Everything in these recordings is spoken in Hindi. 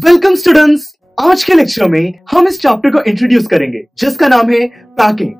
वेलकम स्टूडेंट्स आज के लेक्चर में हम इस चैप्टर को इंट्रोड्यूस करेंगे, जिसका नाम है पैकिंग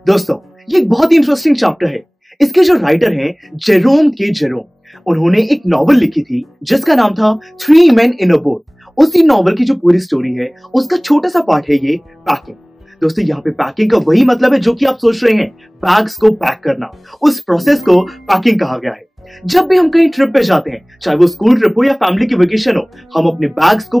दोस्तों, ये एक बहुत ही इंटरेस्टिंग चैप्टर है। इसके जो राइटर हैं जेरोम के जेरोम उन्होंने एक नॉवल लिखी थी, जिसका नाम था three man in a boat उसी नॉवल की जो पूरी स्टोरी है, उसका छोटा सा पार्ट है ये पैकिंग दोस्तों, यहाँ पे पैकिंग का वही मतलब है जो कि आप सोच रहे हैं बैग्स को पैक करना। उस प्रोसेस को पैकिंग कहा गया है। जब भी हम कहीं ट्रिप पे जाते हैं, चाहे वो स्कूल ट्रिप हो या फैमिली की वेकेशन हो, हम अपने बैग्स को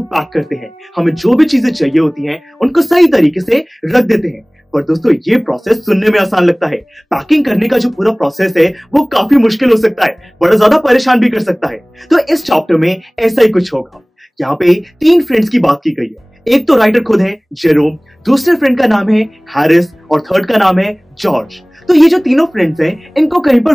पैक करते हैं। हमें जो भी चीज़ें चाहिए होती हैं, उनको सही तरीके से रख देते हैं। पर दोस्तों, ये प्रोसेस सुनने में आसान लगता है। पैकिंग करने का जो पूरा प्रोसेस है, वो काफ़ी मुश्किल हो सकता है, बड़ा ज़्यादा परेशान भी कर सकता है। तो इस चैप्टर में ऐसा ही कुछ होगा। यहाँ पे तीन फ्रेंड्स की बात की गई है। एक तो राइटर खुद है जेरोम दूसरे फ्रेंड का नाम है हैरिस और थर्ड का नाम है जॉर्ज तो ये जो तीनों फ्रेंड्स हैं, इनको कहीं पर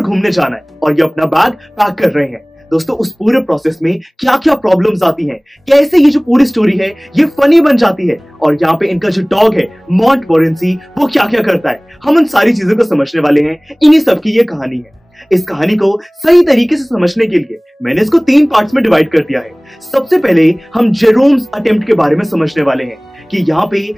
घूमने जाना है और ये अपना बैग पैक कर रहे हैं। दोस्तों, उस पूरे प्रोसेस में क्या क्या प्रॉब्लम्स आती हैं? कैसे ये जो पूरी स्टोरी है, ये फनी बन जाती है? और यहाँ पे इनका जो डॉग है मॉन्ट वॉरेंसी वो क्या क्या करता है? हम उन सारी चीज़ों को समझने वाले हैं। इन्हीं सब की ये कहानी है। इस कहानी को सही तरीके से समझने के लिए मैंने इसको तीन पार्ट्स में डिवाइड कर दिया है। सबसे पहले हम जेरोम्स अटेम्प्ट के बारे में समझने वाले हैं कि यहाँ पे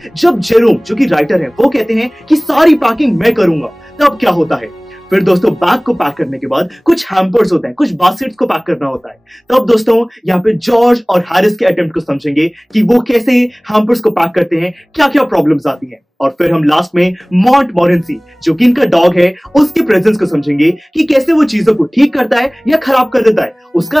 जब जेरोम जो कि राइटर है, वो कहते हैं कि सारी पैकिंग मैं करूँगा, तब क्या होता है? फिर दोस्तों बैग को पैक करने के बाद कुछ हैम्पर्स होते हैं, कुछ बास्केट्स को पैक करना होता है। तब दोस्तों, यहाँ पे जॉर्ज और हैरिस के अटेम्प्ट को समझेंगे कि वो कैसे हैम्पर्स को पैक करते हैं क्या क्या प्रॉब्लम्स आती हैं। और फिर हम लास्ट में मॉन्ट मॉरेंसी जो कि इनका डॉग है, उसके प्रेजेंस को समझेंगे कि कैसे वो चीज़ों को ठीक करता है या खराब कर देता है। उसका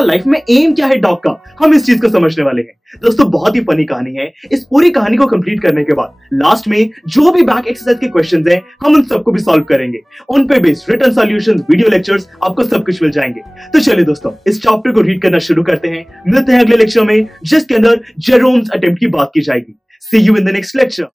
लाइफ में एम क्या है डॉग का? हम इस चीज़ को समझने वाले हैं। दोस्तों, बहुत ही फनी कहानी है। इस पूरी कहानी को कंप्लीट करने के बाद लास्ट में जो भी बैक एक्सरसाइज के क्वेश्चन है, हम उन सबको भी सॉल्व करेंगे। उन पे based written solution video lectures आपको सब कुछ मिल जाएँगे। तो चलिए दोस्तों, इस चैप्टर को रीड करना शुरू करते हैं। मिलते हैं अगले लेक्चर में, जिसके अंदर जेरोम्स अटेम्प्ट की बात की जाएगी। See you in the next lecture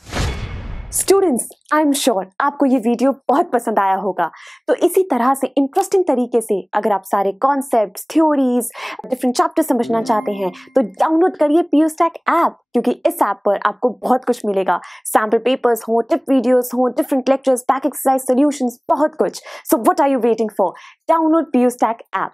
students I am sure आपको ये वीडियो बहुत पसंद आया होगा। तो इसी तरह से इंटरेस्टिंग तरीके से अगर आप सारे कॉन्सेप्ट थ्योरीज डिफरेंट चैप्टर समझना चाहते हैं तो डाउनलोड करिए पी स्टैक ऐप क्योंकि इस ऐप पर आपको बहुत कुछ मिलेगा। सैंपल पेपर्स हो टिप वीडियोस हो different lectures back exercise solution बहुत कुछ। So what are you waiting for download P stack app